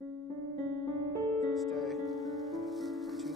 Day,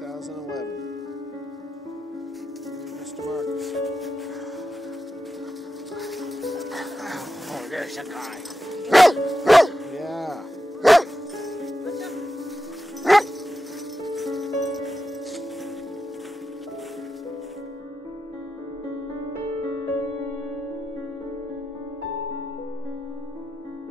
2011. Mr. Marcus. Oh, there's a guy. Yeah.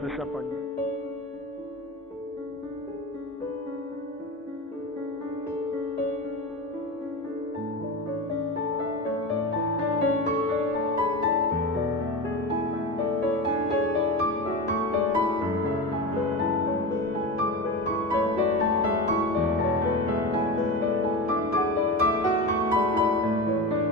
I'm this up on you.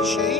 she